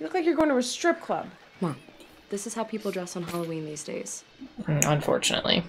You look like you're going to a strip club. Mom, this is how people dress on Halloween these days. Mm, Unfortunately.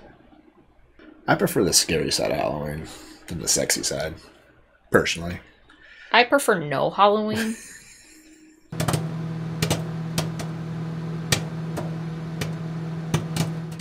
I prefer the scary side of Halloween than the sexy side, personally. I prefer no Halloween.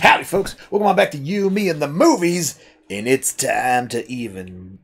Howdy, folks. Welcome on back to You, Me, and the Movies. And it's time to even.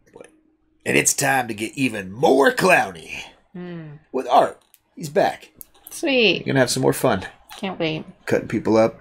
And it's time to get even more clowny. With Art. He's back. Sweet. You're going to have some more fun Can't wait. cutting people up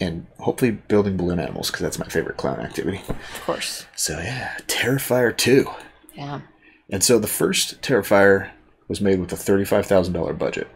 and hopefully building balloon animals because that's my favorite clown activity. Of course. So, yeah, Terrifier 2. Yeah. And so the first Terrifier was made with a $35,000 budget.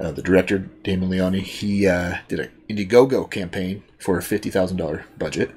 Uh, the director, Damien Leone, he uh, did an Indiegogo campaign for a $50,000 budget,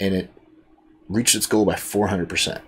and it reached its goal by 400%.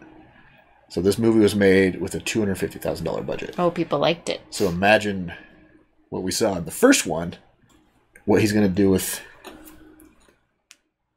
So this movie was made with a $250,000 budget. Oh, people liked it. So imagine what we saw in the first one, what he's going to do with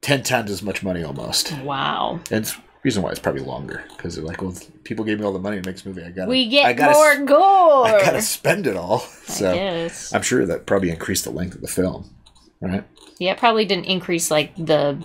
10 times as much money almost. Wow. And it's reason why it's probably longer because they're like, well, people gave me all the money to make this movie. I got We get I gotta, more gore. I gotta spend it all. So. I'm sure that probably increased the length of the film, right? Yeah, it probably didn't increase like the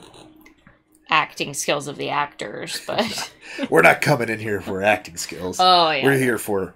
acting skills of the actors, but We're not coming in here for acting skills. Oh, yeah. We're here for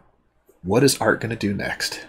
what is Art gonna do next?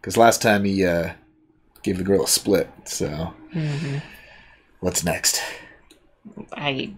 Because last time he uh, gave the girl a split. So Mm-hmm. what's next? I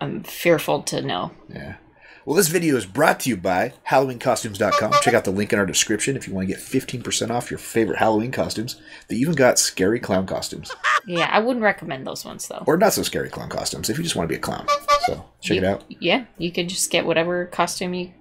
am fearful to know. Yeah. Well, this video is brought to you by HalloweenCostumes.com. Check out the link in our description if you want to get 15% off your favorite Halloween costumes. They even got scary clown costumes. Yeah, I wouldn't recommend those ones though. Or not so scary clown costumes if you just want to be a clown. So check it out. Yeah, you could just get whatever costume you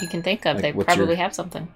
you can think of. Like, they probably have something.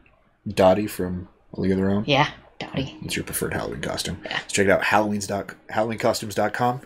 Dottie from A League of Their Own. Yeah, Dottie. It's your preferred Halloween costume. So check it out, Halloween's dot, HalloweenCostumes.com.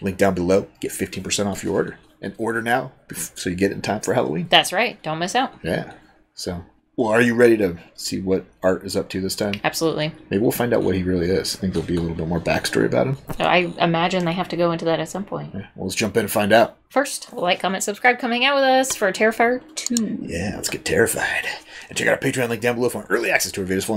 Link down below. Get 15% off your order. And order now so you get it in time for Halloween. That's right. Don't miss out. Yeah. So, well, are you ready to see what Art is up to this time? Absolutely. Maybe we'll find out what he really is. I think there'll be a little bit more backstory about him. I imagine they have to go into that at some point. Yeah, well, let's jump in and find out. First, like, comment, subscribe, coming out with us for Terrifier 2. Yeah, let's get terrified. And check out our Patreon link down below for early access to our videos, full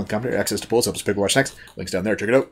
and commentary, access to polls, help us pick watch next. Links down there. Check it out.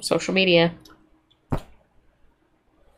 Social media.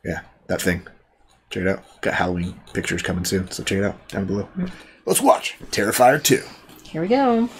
Yeah, that thing. Check it out. Got Halloween pictures coming soon, so check it out down below. Mm-hmm. Let's watch Terrifier 2. Here we go.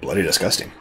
Bloody disgusting.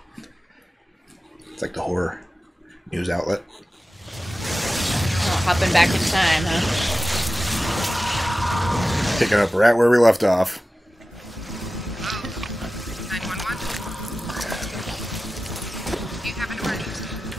It's like the horror news outlet. Oh, hopping back in time, huh? Picking up right where we left off.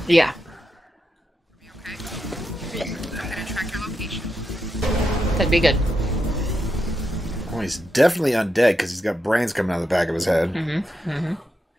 Yeah. Okay? I'm gonna track your location. That'd be good. Oh, he's definitely undead because he's got brains coming out of the back of his head. Mm-hmm.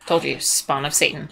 Told you, spawn of Satan.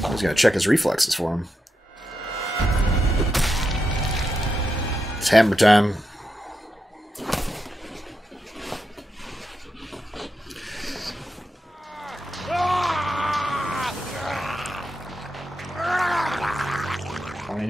Hello? He's gonna check his reflexes for him. It's hammer time.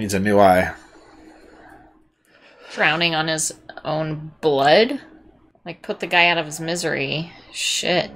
Needs a new eye. Drowning on his own blood? Like, put the guy out of his misery. Shit.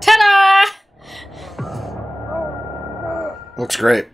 Ta da! Looks great.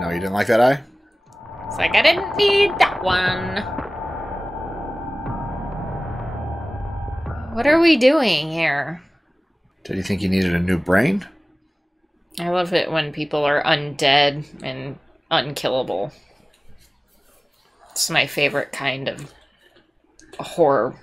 No, you didn't like that eye? It's like, I didn't need that one. What are we doing here? Did you think you needed a new brain? I love it when people are undead and unkillable. It's my favorite kind of horror.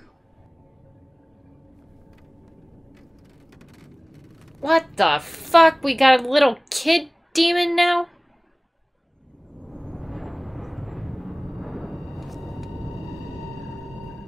What the fuck? We got a little kid demon now?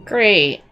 Great.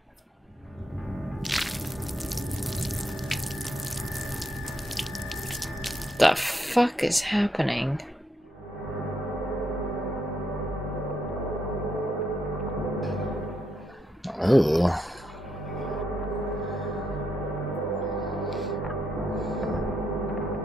the fuck is happening? Oh.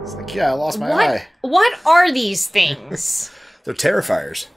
It's like, yeah, I lost my what, eye. What are these things? They're terrifiers.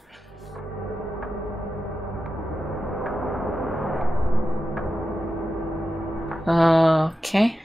Okay.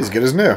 He's good as new.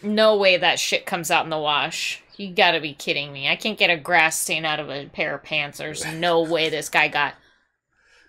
No way that shit comes out in the wash. You gotta be kidding me. I can't get a grass stain out of a pair of pants. There's no way this guy got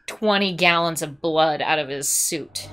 20 gallons of blood out of his suit.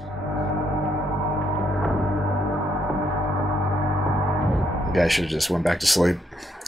The guy should have just went back to sleep.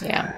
Yeah.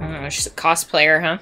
Mm, she's a cosplayer, huh?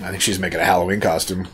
I think she's making a Halloween costume.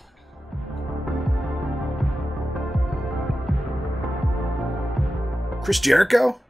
Chris Jericho?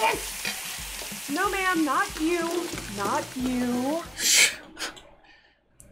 Oh, no, ma'am, not you. Not you.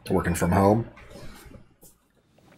Working from home.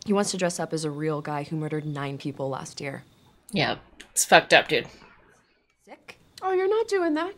He wants to dress up as a real guy who murdered nine people last year. Yeah. It's fucked up, dude. Sick? Oh, you're not doing that.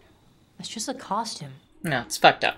It's just a costume. No, it's fucked up.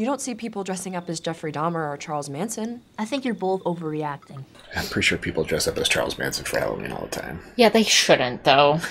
Really? You don't see people dressing up as Jeffrey Dahmer or Charles Manson. I think you're both overreacting. I'm pretty sure people dress up as Charles Manson for Halloween all the time. Yeah, they shouldn't, though.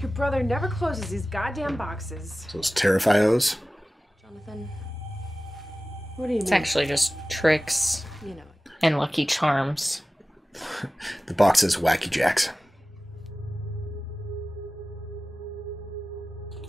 Your brother never closes these goddamn boxes. Those Terrifios. Jonathan, What do you It's mean? It's actually just tricks you know. and Lucky Charms. The box says Wacky Jacks.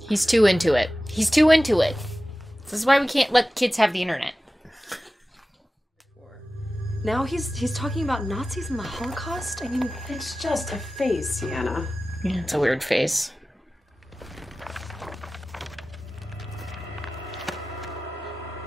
He's too into it. He's too into it. This is why we can't let kids have the internet. Now he's he's talking about Nazis and the Holocaust? I mean, It's just a face, Sienna. Yeah, it's a weird face.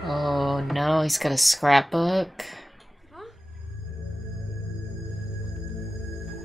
Oh no, he's got a scrapbook. Oh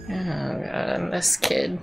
god, I'm this kid.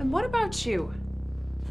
And what about you?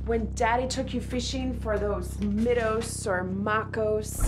When Daddy took you fishing for those Midos or Makos,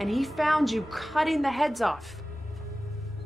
and he found you cutting the heads off.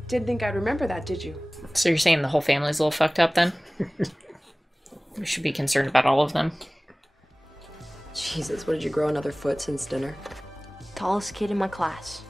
Didn't think I'd remember that, did you? So you're saying the whole family's a little fucked up then? we should be concerned about all of them. Jesus, what did you grow another foot since dinner? Tallest kid in my class.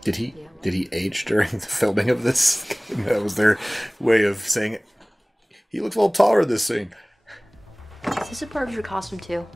Did he did he age during the filming of this? that was their way of saying it. He looks a little taller this scene. Is this a part of your costume too?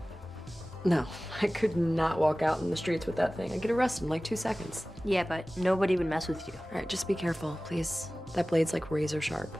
No, I could not walk out in the streets with that thing. I'd get arrested in like two seconds. Yeah, but nobody would mess with you. All right, just be careful, please. That blade's like razor sharp.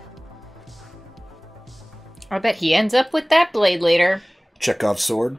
I bet he ends up with that blade later. Chekhov's sword.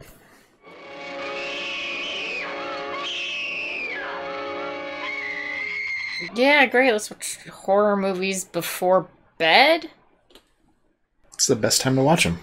Yeah, great. Let's watch horror movies before bed. It's the best time to watch them.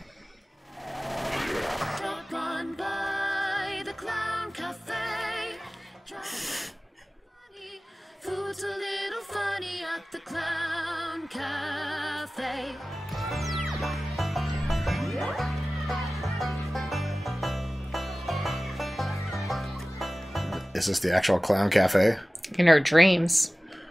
Is this the actual clown cafe? In her dreams.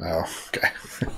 Oh, okay.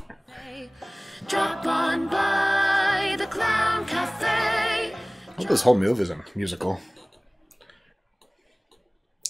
Drop on by the Clown Cafe. I hope this whole move is a musical.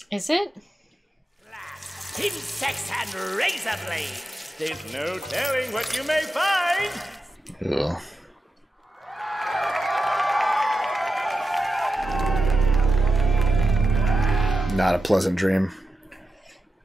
Is it? insects and razor blades. There's no telling what you may find. Ugh. Not a pleasant dream.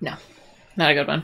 No. Not a good one.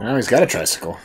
Oh, he's got a tricycle.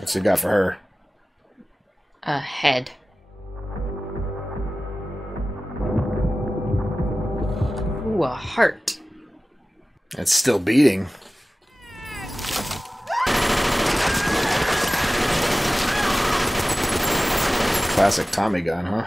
What's he got for her? A head. Ooh, a heart. It's still beating. Classic Tommy gun, huh?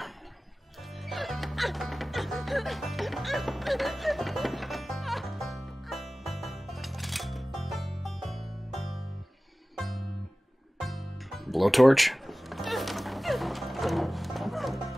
Blowtorch?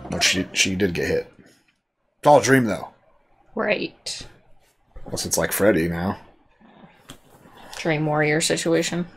But she she did get hit. It's all a dream though. Right. Unless it's like Freddy now. Dream warrior situation.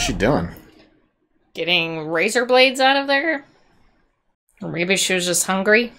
What's she doing? Getting razor blades out of there? Or maybe she was just hungry?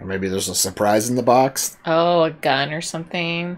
Or maybe there's a surprise in the box. Oh, a gun or something.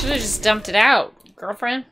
Should have just dumped it out, girlfriend.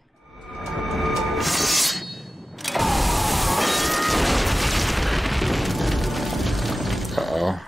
Uh oh.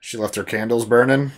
She left her candles burning.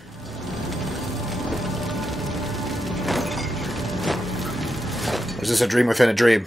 Is this a dream within a dream?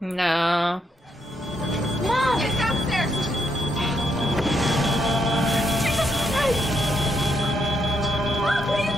No. Mom! It's downstairs! Jesus Christ! Mom, what are you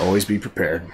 doing? Always be prepared.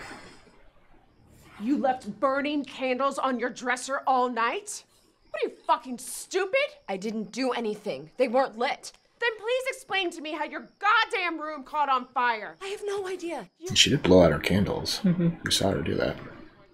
You left burning candles on your dresser all night? What are you fucking stupid? I didn't do anything. They weren't lit. Then please explain to me how your goddamn room caught on fire. I have no idea. And she did blow out her candles. Mm-hmm. We saw her do that.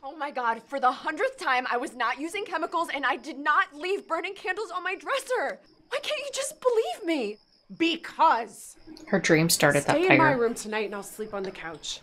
Oh my god, for the hundredth time, I was not using chemicals and I did not leave burning candles on my dresser. Why can't you just believe me? Because. Her dream started that Stay in my room tonight and I'll sleep on the couch.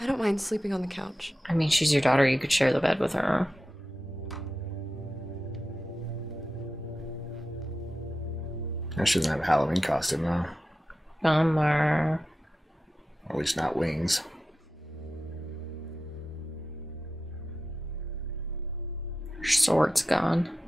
I don't mind sleeping on the couch. I mean, she's your daughter. You could share the bed with her. Now she doesn't have a Halloween costume though. Bummer. At least not wings. Her sword's gone.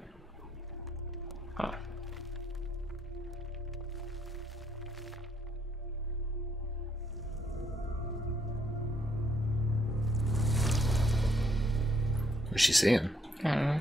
What's she seeing? I don't know.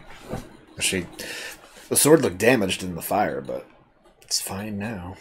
She, the sword looked damaged in the fire, but it's fine now.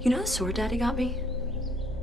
You know the sword daddy got me?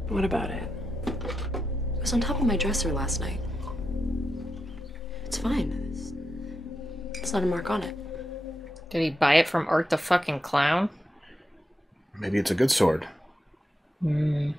What about it? It was on top of my dresser last night. It's fine. It's, it's not a mark on it. Did he buy it from Art the fucking clown? Maybe it's a good sword. Hmm.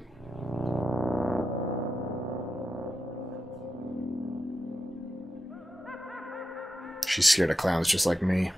She's scared of clowns just like me.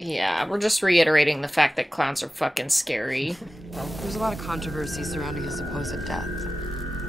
Yeah, we're just reiterating the fact that clowns are fucking scary. There's a lot of controversy surrounding his supposed death.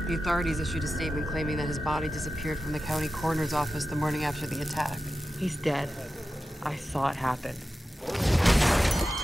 The authorities issued a statement claiming that his body disappeared from the county coroner's office the morning after the attack. He's dead. I saw it happen.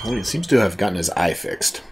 Well, he seems to have gotten his eye fixed.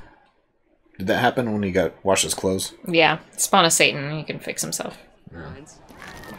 Did that happen when he got washed his clothes? yeah, spawn of Satan. He can fix himself.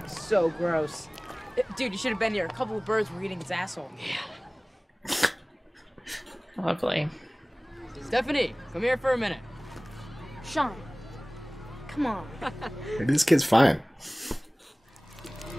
So gross. Dude, you should have been here. A couple of birds were eating his asshole. Lovely. Stephanie, come here for a minute. Sean, come on. This kid's fine.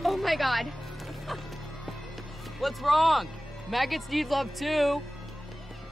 Oh my god. What's wrong? Maggots need love too.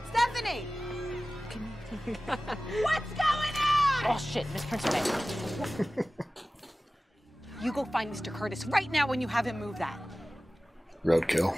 Stephanie! What's going on? Oh shit, Miss Principal. you go find Mr. Curtis right now when you have him move that. Roadkill.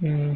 Hmm.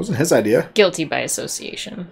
Wasn't his idea. Guilty by association.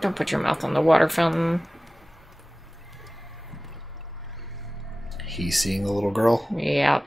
Don't put your mouth on the water fountain. He's seeing the little girl. Yep.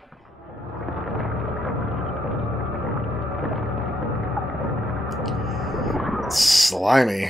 Slimy.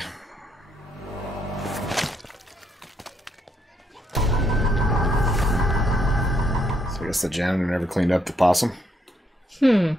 So I guess the janitor never cleaned up the possum. Hmm.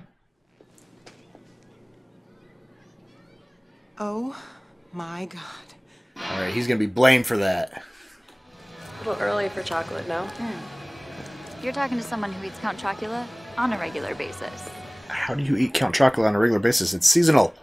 Oh my god. All right, he's gonna be blamed for that. A little early for chocolate, no? Hmm. You're talking to someone who eats Count Chocula on a regular basis. How do you eat Count Chocula on a regular basis? It's seasonal.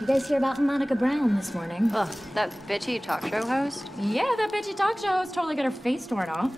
You guys hear about Monica Brown this morning? Ugh, that bitchy talk show host? Yeah, that bitchy talk show host totally got her face torn off.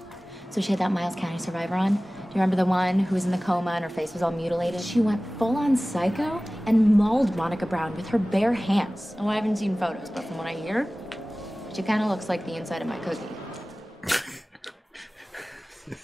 So she had that Miles County survivor on. Do you remember the one who was in the coma and her face was all mutilated? She went full on psycho and mauled Monica Brown with her bare hands. Oh, I haven't seen photos, but from what I hear, she kind of looks like the inside of my cookie.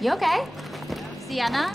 you okay? Sienna?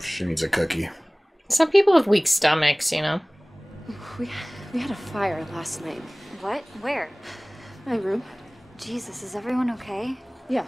She needs a cookie. Some people have weak stomachs, you know. We, we had a fire last night. What? Where? My room. Jesus, is everyone okay? Yeah.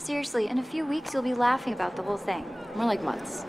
Seriously, in a few weeks you'll be laughing about the whole thing. More like months.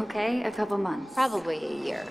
Okay, a couple months. Probably a year.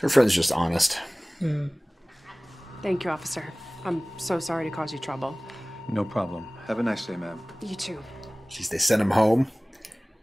Her friend's just honest. Thank you, officer. I'm so sorry to cause you trouble. No problem. Have a nice day, ma'am. You too. Jeez, they sent him home.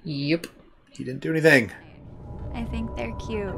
Yep. He didn't do anything. I think they're cute.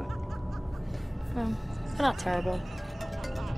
Well, they're not terrible.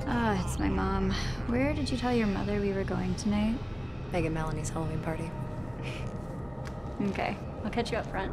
Ah, it's my mom. Where did you tell your mother we were going tonight? Meg and Melanie's Halloween party. Okay, I'll catch you up front.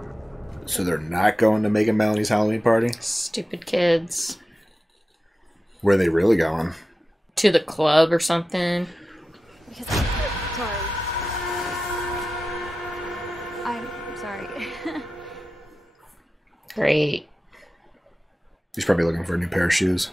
So they're not going to Meg and Melanie's Halloween party? Stupid kids. Where are they really going? To the club or something. Because sorry. I'm sorry. Great. He's probably looking for a new pair of shoes.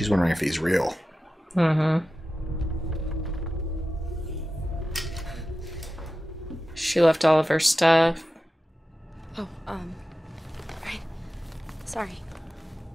She's wondering if he's real. Mm-hmm. She left all of her stuff. Oh, um. Right. Sorry.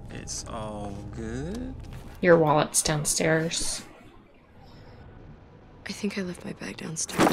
It's all good. Your wallet's downstairs. I think I left my bag downstairs.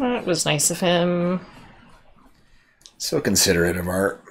That was nice of him. So considerate of Art.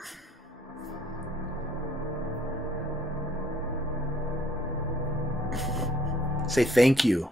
Say thank you.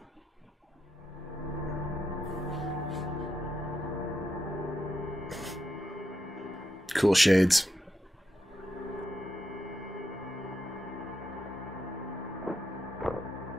Cool shades.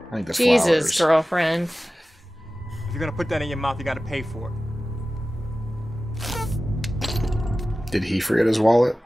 I think the Jesus, flowers. girlfriend. If you're gonna put that in your mouth, you gotta pay for it. Did he forget his wallet?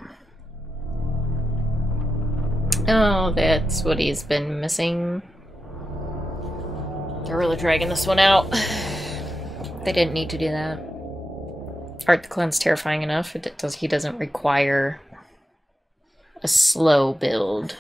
Oh, that's what he's been missing. They're really dragging this one out. They didn't need to do that. Art the Clown's terrifying enough. It does. He doesn't require a slow build.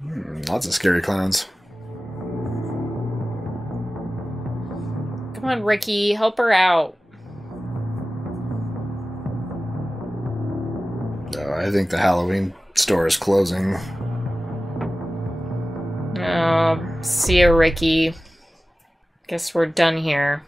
Hmm, lots of scary clowns. Come on, Ricky, help her out. Uh, I think the Halloween store is closing. Oh, see ya, Ricky. Guess we're done here.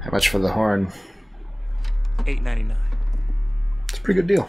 How much for the horn? Eight ninety nine. It's a pretty good deal.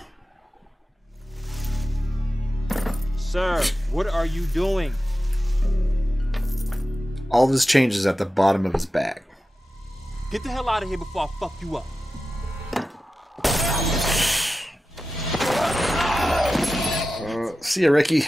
Sir, what are you doing? All of his change is at the bottom of his bag. Get the hell out of here before I fuck you up. Uh, see ya, Ricky.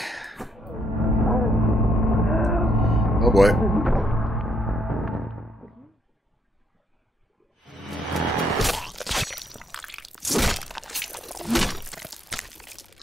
Oh boy.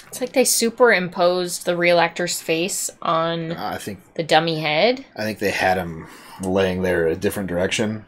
It's like they superimposed the real actor's face on I think the dummy head. I think they had him laying there a different direction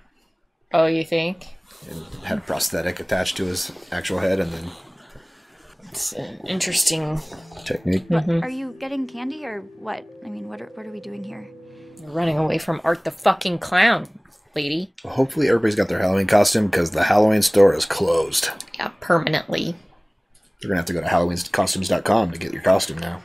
Oh, you think? and had a prosthetic attached to his actual head and then It's an interesting technique. What, mm-hmm. Are you getting candy or what? I mean, what are, what are we doing here? You're running away from Art the fucking clown, lady. Well, hopefully everybody's got their Halloween costume because the Halloween store is closed. Yeah, permanently. You're gonna have to go to HalloweenCostumes.com to get your costume now.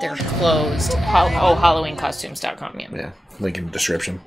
They're closed. Hal- oh, HalloweenCostumes.com, yeah. Yeah, link in the description.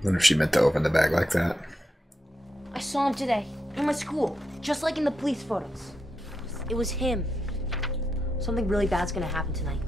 I wonder if she meant to open the bag like that. I saw him today in my school, just like in the police photos. It was him. Something really bad's gonna happen tonight.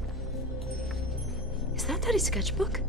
Is that Daddy's sketchbook?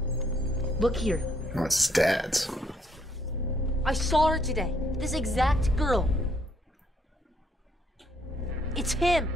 Look here. Oh, it's dad's. I saw her today. This exact girl. It's him.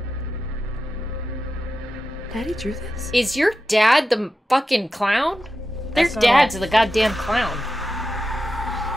Daddy drew this? Is your dad the fucking clown? Their dad's all. the goddamn clown.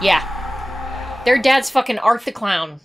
Yeah. Their dad's fucking Art the Clown.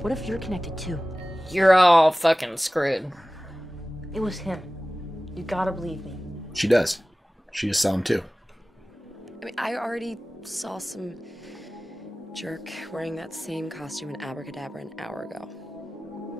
What if you're connected too? you're all fucking screwed. It was him. You gotta believe me. She does. She just saw him too. I mean, I already saw some jerk wearing that same costume in Abracadabra an hour ago.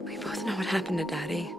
We both know what happened to Daddy.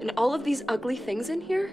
And all of these ugly things in here?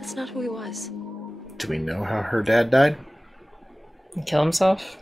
That's not who he was. Do we know how her dad died? Kill himself?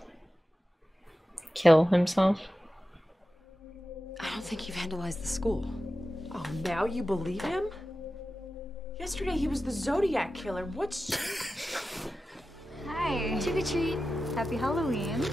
Kill himself? I don't think he vandalized the school. Oh, now you believe him? Yesterday he was the Zodiac killer. What's. Hi. Trick or treat. Happy Halloween.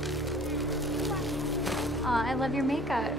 Aw, I love your makeup.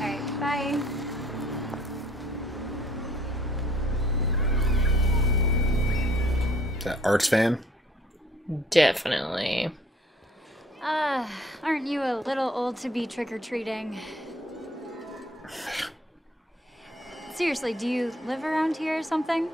Alright, bye. That arts fan? Definitely. Uh, aren't you a little old to be trick or treating? Seriously, do you live around here or something?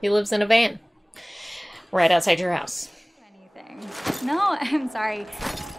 He lives in a van. Right outside your house. Anything? No, I'm sorry.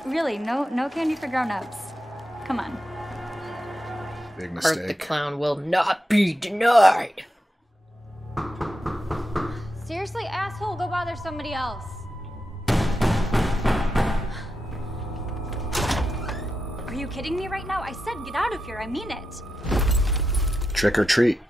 Really, no, no candy for grown-ups. Come on. Big Art the clown will not be denied. Seriously, asshole, go bother somebody else. Are you kidding me right now? I said get out of here. I mean it. Trick or treat.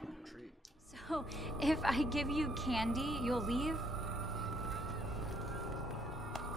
So, if I give you candy, you'll leave?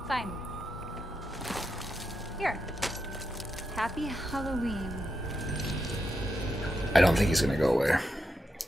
Fine. Here. Happy Halloween. I don't think he's gonna go away.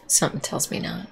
Something tells me not.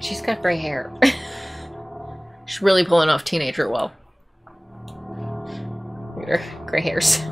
She's got gray hair. She's really pulling off teenager well. Look at her gray hairs.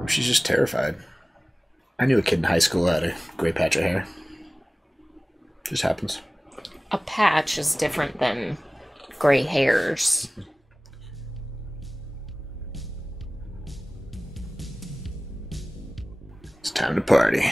Oh, she's just terrified. I knew a kid in high school who had a gray patch of hair. Just happens. A patch is different than gray hairs. It's time to party.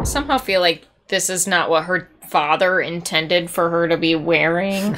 I somehow feel like this is not what her father intended for her to be wearing.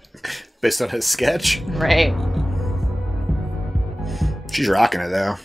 Based on his sketch. right. She's rocking it though.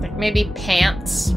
Like maybe pants.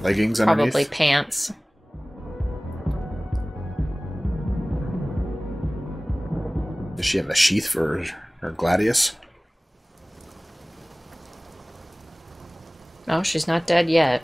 Leggings underneath. Probably pants. Does she have a sheath for her gladius? No, she's not dead yet.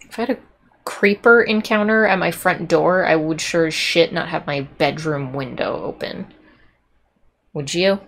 If I had a creeper encounter at my front door, I would sure as shit not have my bedroom window open. Would you?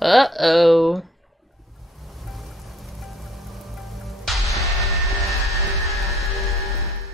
Uh oh.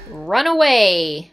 Run away!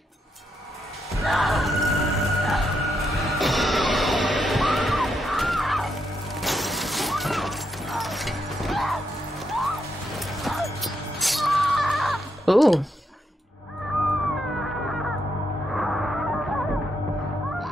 Ooh.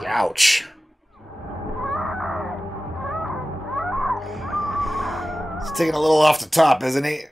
Ouch. He's taking a little off the top, isn't he?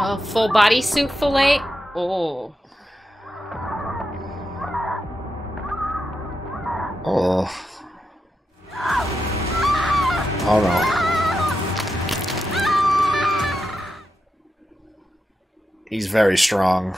A full body suit fillet? Oh. Oh. Oh no. He's very strong.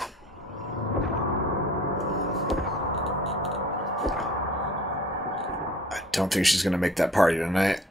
I don't think she's gonna make that party tonight.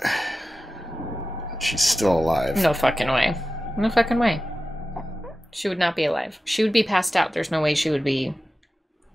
She's still alive. No fucking way. No fucking way. She would not be alive. She would be passed out. There's no way she would be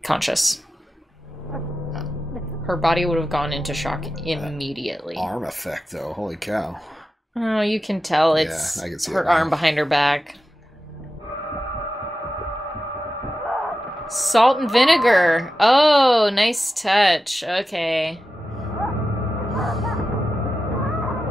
conscious. Her body would have gone into shock immediately. Arm effect, though. Holy cow. Oh, you can tell it's I can see her it arm behind her back. Salt and vinegar. Oh, nice touch. Okay.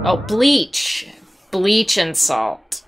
Oh, bleach. Bleach and salt.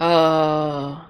Oh.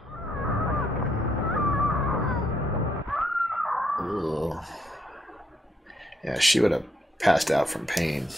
Yeah, she would have passed out from pain.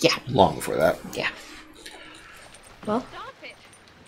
Yeah. Long before that. Yeah. Well, Stop it!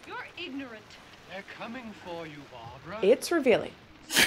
You're ignorant. They're coming for you, Barbara. It's revealing. you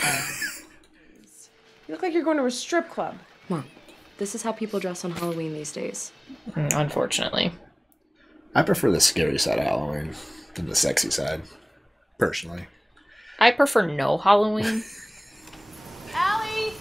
look like you're going to a strip club. Mom, this is how people dress on Halloween these days. mm, unfortunately. I prefer the scary side of Halloween than the sexy side, personally. I prefer no Halloween. Allie!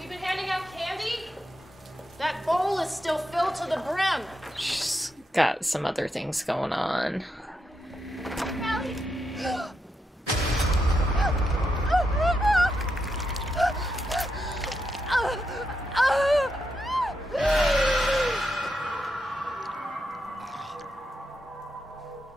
You been handing out candy? That bowl is still filled to the brim. She's got some other things going on.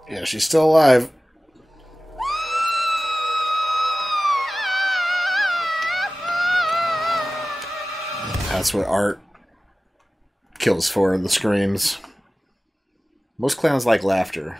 Yeah, she's still alive. That's what art kills for, the screams. Most clowns like laughter.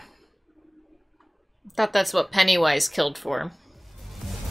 Thought that's what Pennywise killed for.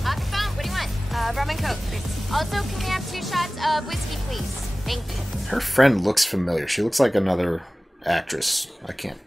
Off your phone. What do you want? Uh, rum and coke, please. Also, can we have two shots of whiskey, please? Thank you. Her friend looks familiar. She looks like another actress. I can't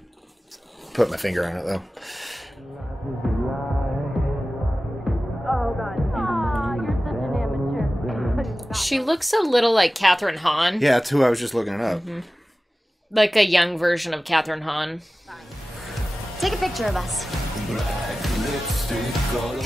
put my finger on it though. Oh god. Aw, you're such an amateur. She looks a little like Kathryn Hahn. Yeah, that's who I was just looking it up. Like a young version of Kathryn Hahn. Take a picture of us.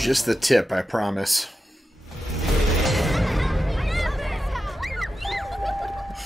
Just the tip, I promise.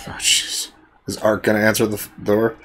Oh, jeez. Is Art gonna answer the f- door?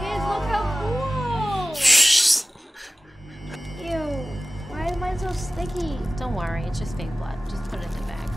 Kids, look how cool. Ew. Why is mine so sticky? Don't worry, it's just fake blood. Just put it in the bag.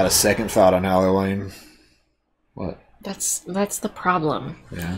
Not a second thought on Halloween. What? That's that's the problem. Yeah.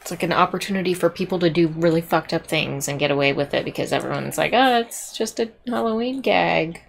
It's like an opportunity for people to do really fucked up things and get away with it because everyone's like, oh, it's just a Halloween gag.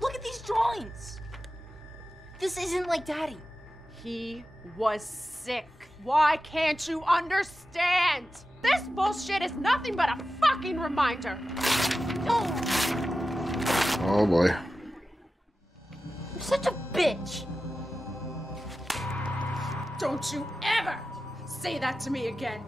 Look at these drawings. This isn't like Daddy. He was sick. Why can't you understand? This bullshit is nothing but a fucking reminder. Oh boy. You're such a bitch. Don't you ever say that to me again.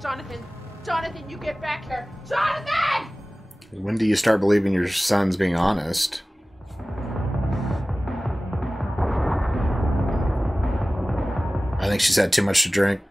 Jonathan, Jonathan, you get back here. Jonathan! When do you start believing your son's being honest? I think she's had too much to drink.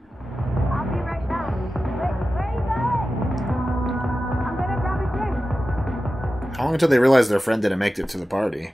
How long until they realize their friend didn't make it to the party?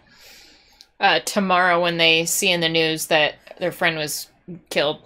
Uh, tomorrow, when they see in the news that their friend was killed.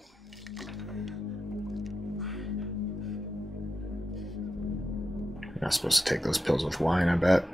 You're not supposed to take those pills with wine, I bet.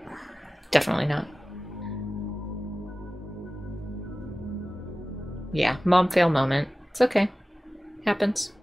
Definitely not. Yeah, mom fail moment. It's okay. Happens.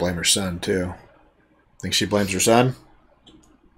Blame her son too. Think she blames her son?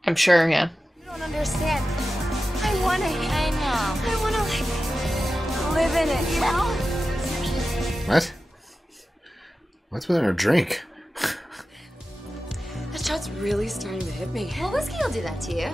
I'm sure, yeah. You don't understand. I wanna. I know. I wanna like live in it, you know? What? What's with her drink? That shot's really starting to hit me. Well, whiskey will do that to you.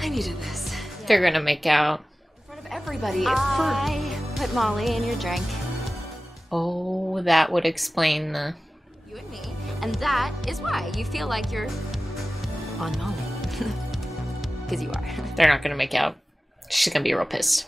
I needed this. They're gonna make out. In front of everybody. I put Molly in your drink. Oh, that would explain the. You and me. And that is why you feel like you're on Molly. Because you are. They're not gonna make out. She's gonna be real pissed.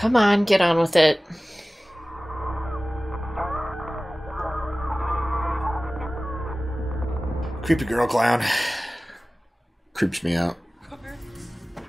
Come on, get on with it. Creepy girl clown. creeps me out.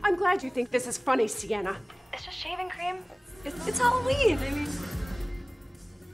I'm glad you think this is funny, Sienna. It's just shaving cream. It's, it's Halloween. I mean,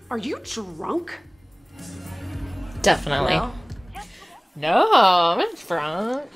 are you drunk? Definitely. Well. No, I'm not drunk.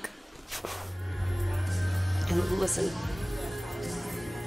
And listen,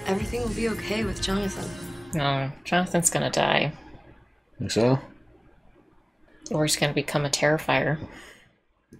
everything will be okay with Jonathan. No, Jonathan's gonna die. Think so? Or he's gonna become a terrifier.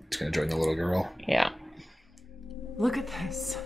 He's gonna join the little girl. Yeah. Look at this.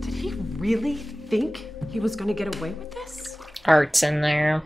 Did he really think he was going to get away with this? Art's in there.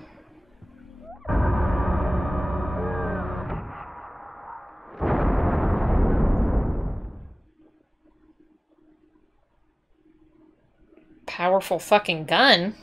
Powerful fucking gun.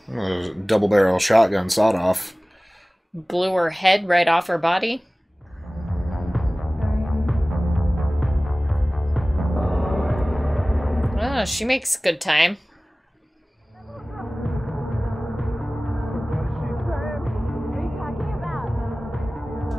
Double barrel shotgun sawed off. Blew her head right off her body. Oh, she makes good time.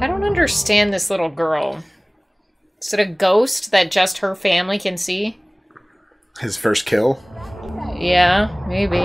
I don't understand this little girl. Is it a ghost that just her family can see? His first kill. Yeah, maybe.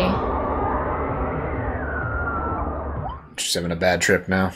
She's having a bad trip now.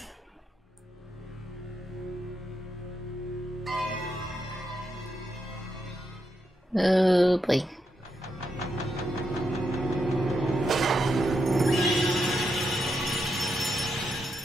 Oh boy.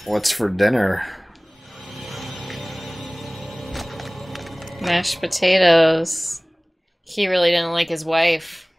What's for dinner? Mashed potatoes. He really didn't like his wife.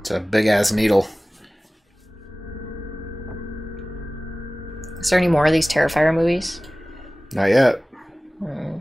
It's a big ass needle. Is there any more of these Terrifier movies? Not yet. Hmm.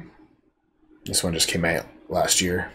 This one just came out last year.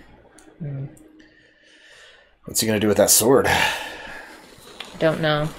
Hmm. What's he gonna do with that sword? I don't know.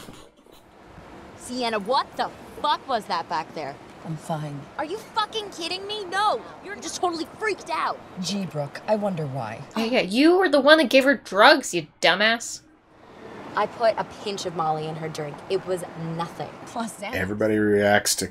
Sienna, what the fuck was that back there? I'm fine. Are you fucking kidding me? No, you're just totally freaked out. Gee, Brooke, I wonder why. Yeah, yeah, you were the one that gave her drugs, you dumbass. I put a pinch of Molly in her drink. It was nothing. Plus that. Everybody reacts to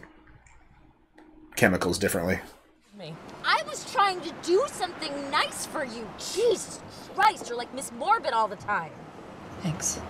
chemicals differently. Me. I was trying to do something nice for you. Jesus Christ, you're like Miss Morbid all the time. Thanks.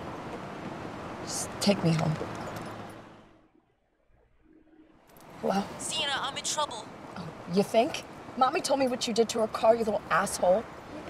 Just take me home. Hello? Sienna, I'm in trouble. Oh, You think? Mommy told me what you did to her car, you little asshole.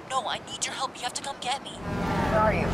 No, I need your help. You have to come get me. Where are you?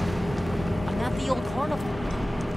I'm at the old carnival.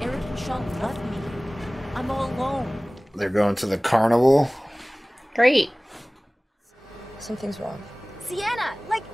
Eric and Sean left me. I'm all alone. They're going to the carnival. Great. Something's wrong. Sienna, like,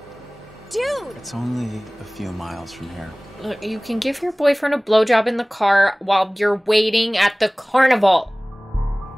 dude. It's only a few miles from here. Look, you can give your boyfriend a blowjob in the car while you're waiting at the carnival.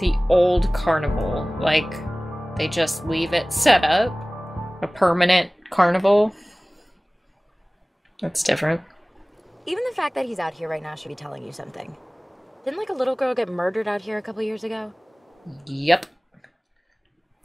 The old carnival. Like, they just leave it set up. A permanent carnival. That's different. Even the fact that he's out here right now should be telling you something. Didn't like a little girl get murdered out here a couple years ago? Yep.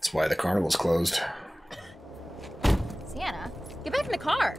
That's why the carnival's closed. Sienna, get back in the car.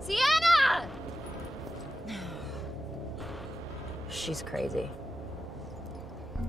Sienna! She's crazy.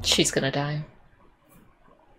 She's gonna die.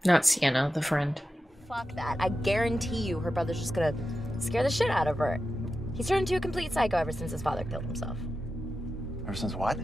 Not Sienna, the friend. Fuck that. I guarantee you her brother's just gonna scare the shit out of her. He's turned into a complete psycho ever since his father killed himself. Ever since what?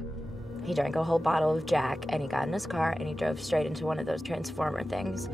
He drank a whole bottle of Jack and he got in his car and he drove straight into one of those transformer things.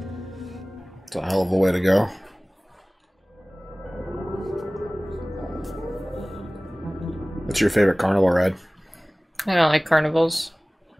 It's a hell of a way to go. What's your favorite carnival ride? I don't like carnivals.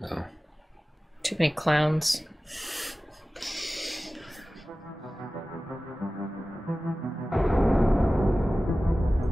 No. Too many clowns.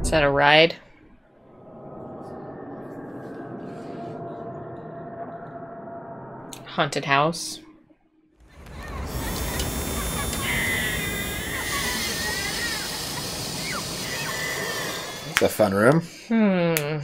Is that a ride? Haunted house. It's a fun room. Hmm.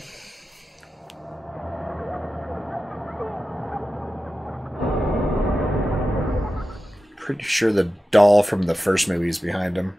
Pretty sure the doll from the first movie is behind him.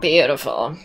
Beautiful.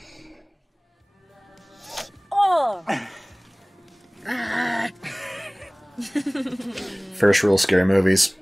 First rule: scary movies.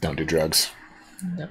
Don't do drugs. No.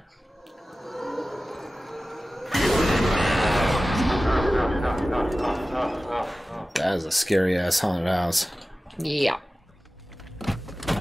That is a scary ass haunted house. Yeah.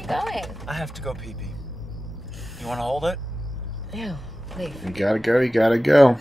going? I have to go pee pee. You want to hold it? Ew, leave. You gotta go. You gotta go.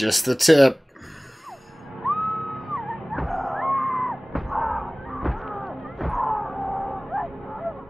Just the tip.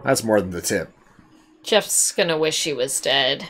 That's more than the tip. Jeff's gonna wish he was dead.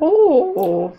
Oh.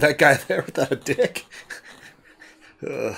That guy there without a dick. Ugh.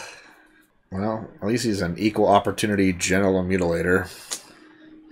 Well, at least he's an equal opportunity genital mutilator.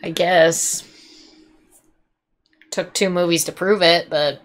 I guess. Took two movies to prove it, but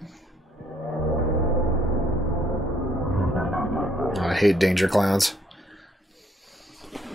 I hate danger clowns.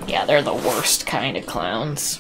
yeah, they're the worst kind of clowns.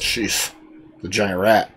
Sheesh. The giant rat.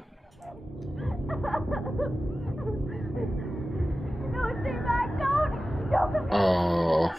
Oh.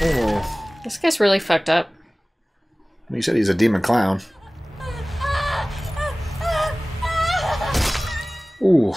Oh. This guy's really fucked up. Oh. You said he's a demon clown. Ooh.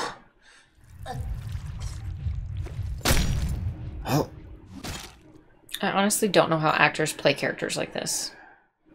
I honestly don't know how actors play characters like this.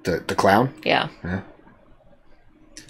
the the clown. Yeah. Yeah.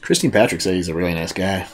Christine Patrick said he's a really nice guy.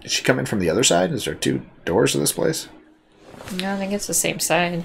Did she come in from the other side? Is there two doors to this place? No, I think it's the same side.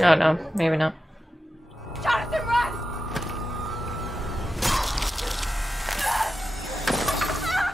Oh no, maybe not.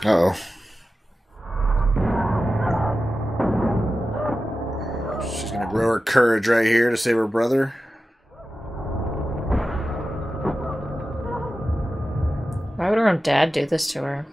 Uh oh. She's gonna grow her courage right here to save her brother. Why would her own dad do this to her?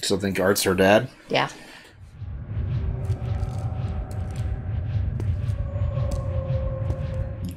Still think Art's her dad? Yeah.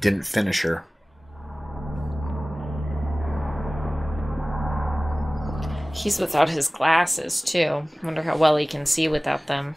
Didn't finish her. He's without his glasses too. Wonder how well he can see without them.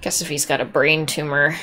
Guess if he's got a brain tumor,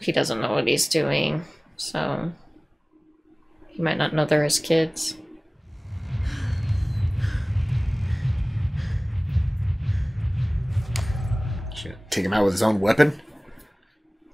he doesn't know what he's doing. So he might not know they're his kids. Take him out with his own weapon?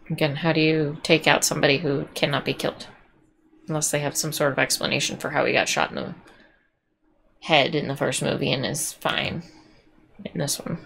Again, how do you take out somebody who cannot be killed? Unless they have some sort of explanation for how he got shot in the head in the first movie and is fine in this one.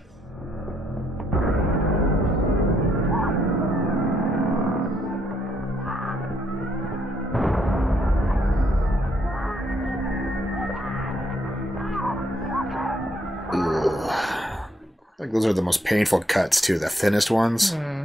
Ugh. Like those are the most painful cuts too, the thinnest ones. Hmm.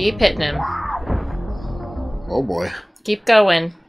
Keep hitting him. Oh boy. Keep going.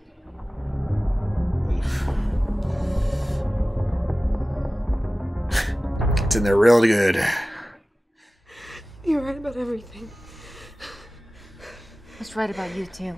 It's in there real good. You're right about everything. It's right about you, too.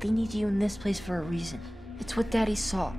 They need you in this place for a reason. It's what Daddy saw.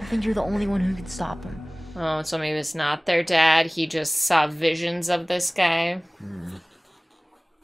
I think you're the only one who can stop him. Oh, so maybe it's not their dad. He just saw visions of this guy hmm.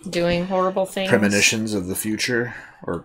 Doing horrible things. Premonitions of the future, or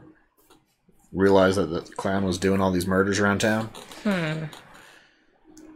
realize that the clown was doing all these murders around town. Hmm.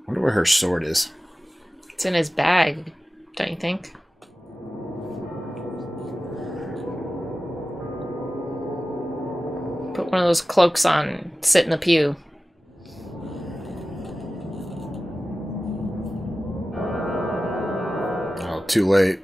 Wonder where her sword is. It's in his bag, don't you think? Put one of those cloaks on, sit in the pew. Oh, too late.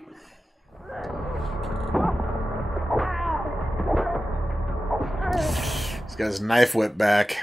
Got his knife whip back.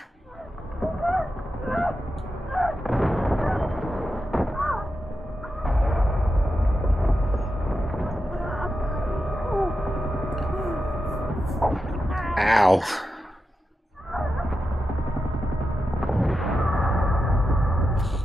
Ow.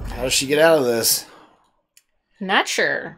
How does she get out of this? Not sure.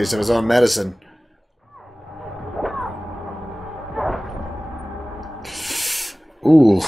Taste of his own medicine. Ooh.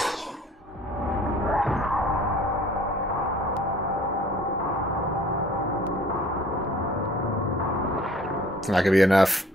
It's not gonna be enough.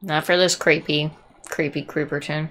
Not for this creepy, creepy creeperton.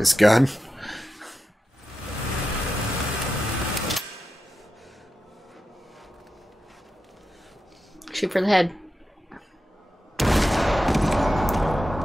His gun. Shoot for the head.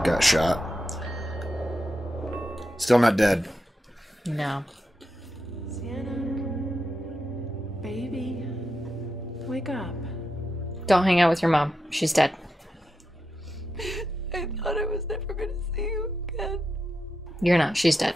Got shot. Still not dead. No. Sienna. Baby. Wake up. Don't hang out with your mom. She's dead. You're not. She's dead.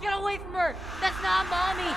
Get away from her! That's not mommy!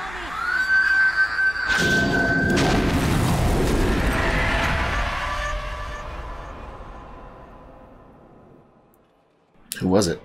Who was it?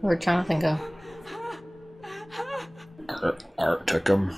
Where'd Jonathan go? Art, Art took him.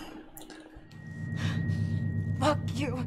Fuck you.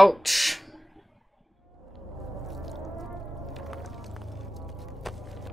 Ouch.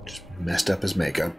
Just messed up his makeup.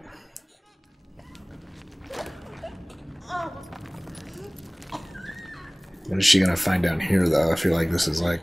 What is she gonna find down here, though? I feel like this is like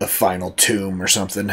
the final tomb or something.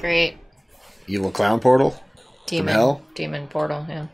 Great. Evil clown portal? Demon. From hell? Demon portal, yeah.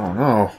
Oh no.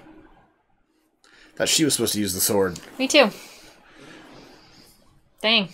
Thought she was supposed to use the sword. Me too. Dang.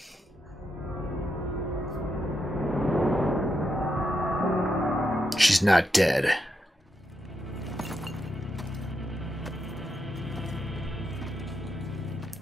She's not dead.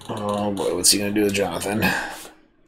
Oh boy, what's he gonna do with Jonathan?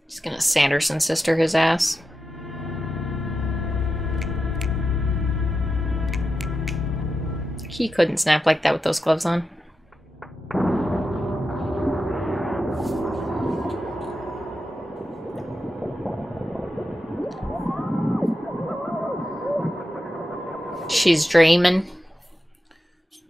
He's gonna Sanderson sister his ass. He couldn't snap like that with those gloves on. She's dreaming.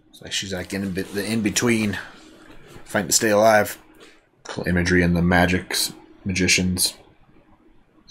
It's like she's like in the in between, fighting to stay alive. Cool imagery and the magics, magicians,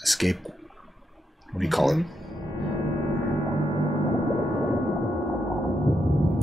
escape. What do you call it? Mm-hmm.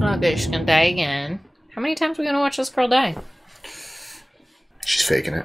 Oh, good. She's gonna die again. How many times are we gonna watch this girl die? She's faking it.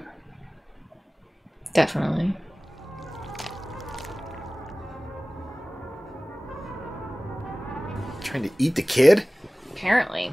Definitely. Trying to eat the kid? Apparently.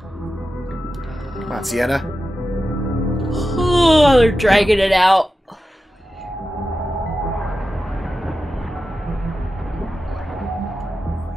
Come on, Sienna. Oh, they're dragging it out.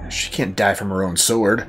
She can't die from her own sword.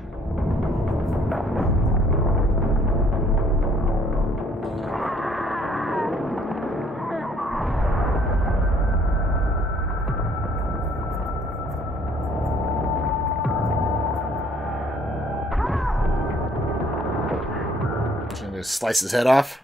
Gonna slice his head off.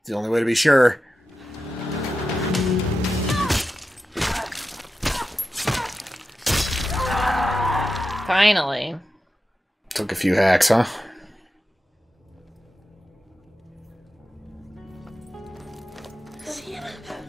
It's the only way to be sure. Finally. Took a few hacks, huh?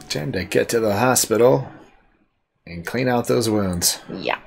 Time to get to the hospital and clean out those wounds. Yeah.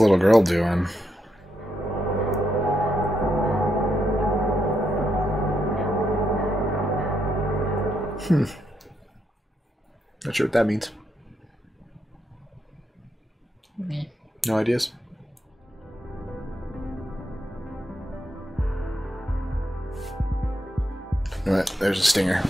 This little girl doing? Hmm. Not sure what that means. Meh. No ideas. Alright, there's a stinger.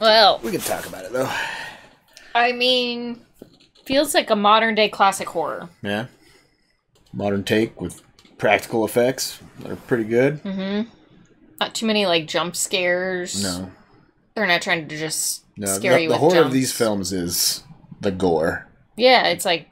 Well, We can talk about it though. I mean, feels like a modern day classic horror. Yeah. Modern take with practical effects that are pretty good. Mm-hmm. Not too many like jump scares. No. They're not trying to just No, scare the, you the horror jumps. of these films is the gore. Yeah, it's like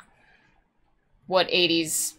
what 80s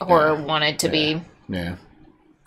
horror wanted to be. Yeah.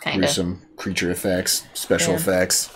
Kinda. Gruesome creature effects, special Yeah. effects,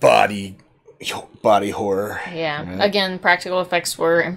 body body horror. Yeah. Yeah. Again, practical effects were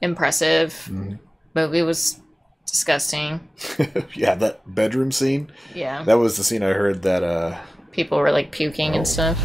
impressive. Mhm. Movie was disgusting. yeah, that bedroom scene. Yeah. That was the scene I heard that uh People were like puking Oh. and stuff.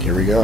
here we go.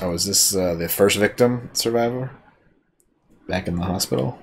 Oh, is this uh, the first victim survivor? Back in the hospital?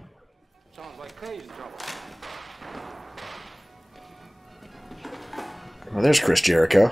Well, there's Chris Jericho.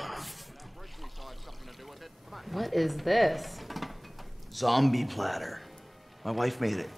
What is this? Zombie platter. My wife made it.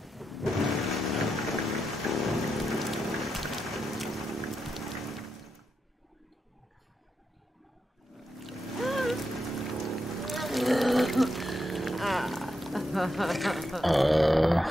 Uh,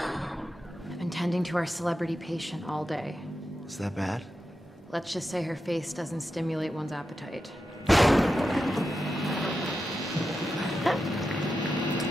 I've been tending to our celebrity patient all day. Is that bad? Let's just say her face doesn't stimulate one's appetite.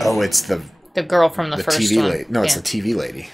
oh, it's the The girl from the, the first TV one. lady. No, it's Yeah. the TV lady.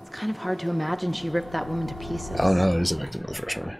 It's kind of hard to imagine she ripped that woman to pieces. Oh no, it is a victim of the first one.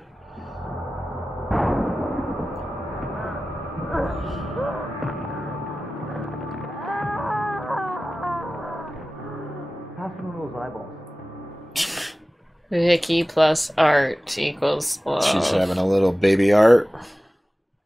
Vicky plus art equals love. She's having a little baby art.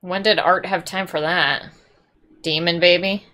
When did art have time for that? Demon baby?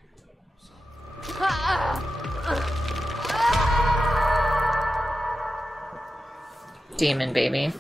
Demon baby.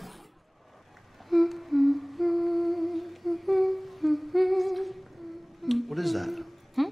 What is that? Hmm?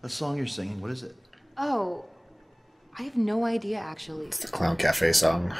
That song you're singing, what is it? Oh, I have no idea actually. It's the Clown Cafe song.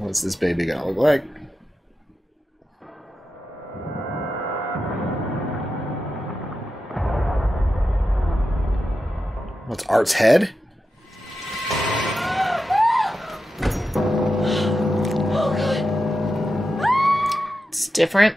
What's this baby gonna look like? What's Art's head? It's different.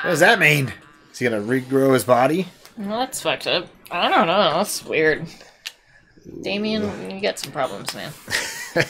What does that mean? Is he gonna regrow his body? Well, that's fucked up. I don't know. That's weird. Damien, you got some problems, man.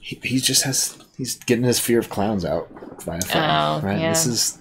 He, he just has. He's getting his fear of clowns out via film. Oh, right? yeah. This is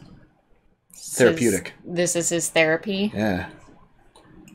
This is- therapeutic. This is his therapy. Yeah.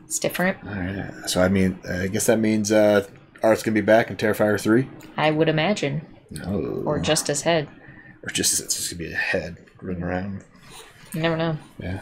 It's different. All right. So I mean, I guess that means uh, Art's gonna be back in Terrifier three. I would imagine. No. Or just his head. Or just it's just gonna be a head running around. You never know. Yeah.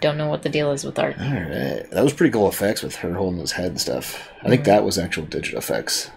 Don't know what the deal is with art. All right. That was pretty cool effects with her holding his head and stuff. I think that was actual digital effects,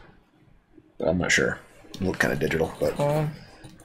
but I'm not sure. It looked kind of digital, but Cool.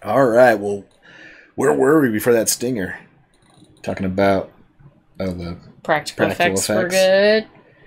All right. Well, where were we before that stinger? Talking about oh the Practical, effects, were good.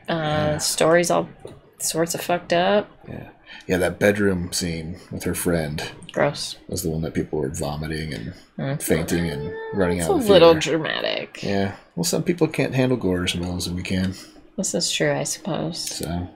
Uh, Stories all sorts of fucked up. Yeah, yeah. That bedroom scene with her friend Gross. was the one that people were vomiting and Mm. fainting and running It's out. a of the theater. A little dramatic. Yeah. Well, some people can't handle gore as well as we can. This is true, I suppose. So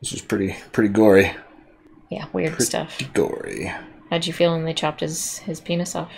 this was pretty pretty gory. Yeah, weird stuff. Gory. How'd you feel when they chopped his his penis off?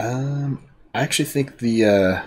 Um, I actually think the uh,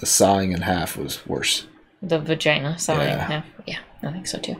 the sawing in half was worse. The vagina sawing in Yeah. half? Yeah, I think so too.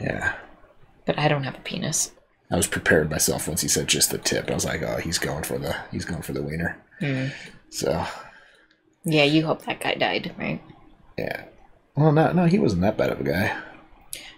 Yeah. But I don't have a penis. I was prepared myself once he said just the tip. I was like, oh, he's going for the he's going for the wiener. Hmm. So Yeah, you hope that guy died, right? yeah. Well, no, no, he wasn't that bad of a guy.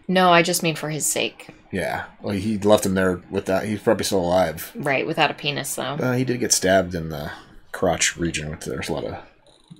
No, I just mean for his sake. Yeah. Well, he left him there without. He's probably still alive. Right, without a penis though. Uh, he did get stabbed in the crotch region. With there's a lot of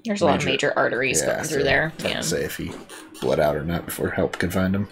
There's a lot of major arteries going through there. Yeah. say if he bled out or not before help could find him.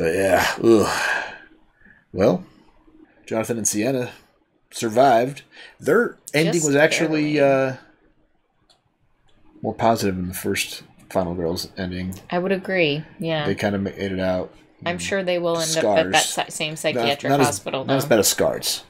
But yeah, ugh. Well, Jonathan and Sienna survived. Their ending Just was actually uh, more positive than the first Final Girls ending. I would agree. Yeah. They kind of made it out. I'm sure they will end up at that Scars. same Not- psychiatric not as- hospital Not as though. bad as Scars.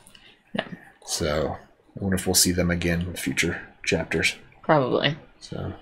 No. So I wonder if we'll see them again in future chapters. Probably. So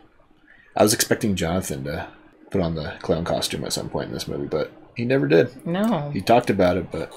I was expecting Jonathan to put on the clown costume at some point in this movie, but he never did. No. He talked about it, but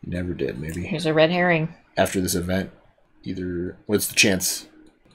he never did. Maybe Here's a red herring. after this event, either what's the chance?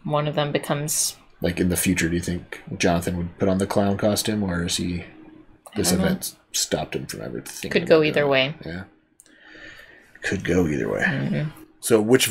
One of them becomes Like in the future, do you think Jonathan would put on the clown costume, or is he this don't know. event stopped him from ever thinking. could go either way. Yeah, could go either way. Mhm. So, which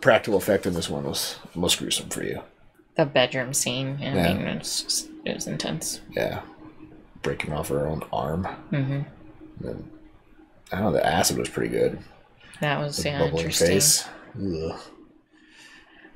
practical effect in this one was most gruesome for you? The bedroom scene. I Yeah. mean, it's just, it was intense. Yeah, breaking off her own arm. hmm Then, I don't know. The acid was pretty good. That was The yeah, interesting. face. Ugh.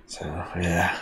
So yeah,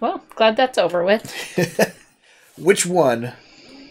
Well, glad that's over with. which one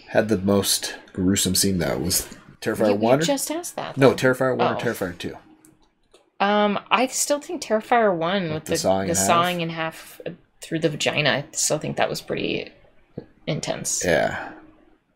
had the most gruesome scene though? Was Terrifier You- you one? or- just asked that, No, though. Terrifier one Oh. or Terrifier two. Um, I still think Terrifier one with the the, sawing the in half? sawing in half through the vagina. I still think that was pretty intense. Yeah.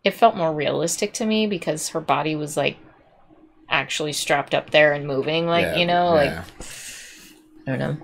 It felt more realistic to me because her body was like actually strapped up there and moving, like Yeah, you know, like. I don't know.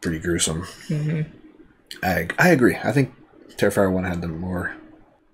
Pretty gruesome. hmm I I agree. I think Terrifier one had the more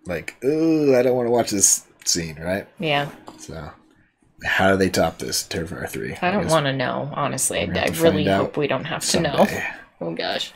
like, ooh, I don't want to watch this scene, right? Yeah, So, how do they top this Terrifier three? I don't want to know. Honestly, I, I really hope we don't have to know. someday. Oh gosh.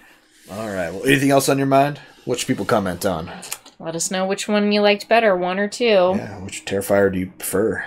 All right. Well, anything else on your mind? What should people comment on? Let us know which one you liked better, one or two. Yeah, which Terrifier do you prefer?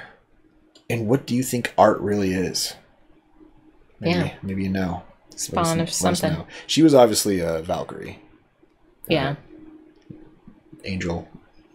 And what do you think art really is? Maybe, Yeah. Maybe you know. Spawn of us- let us something. know. She was obviously a Valkyrie, uh, Yeah, angel,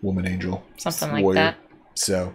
woman angel, Something like that. So,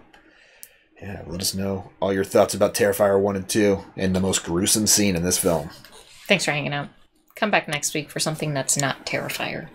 yeah, let us know all your thoughts about Terrifier 1 and 2 and the most gruesome scene in this film. Thanks for hanging out. Come back next week for something that's not Terrifier.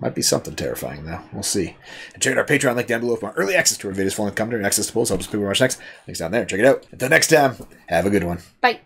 Might be something terrifying, though. We'll see. And check out our Patreon link down below for more early access to our videos, full commentary, and access to polls, help us people watch next. Links down there. Check it out. Until next time, have a good one. Bye.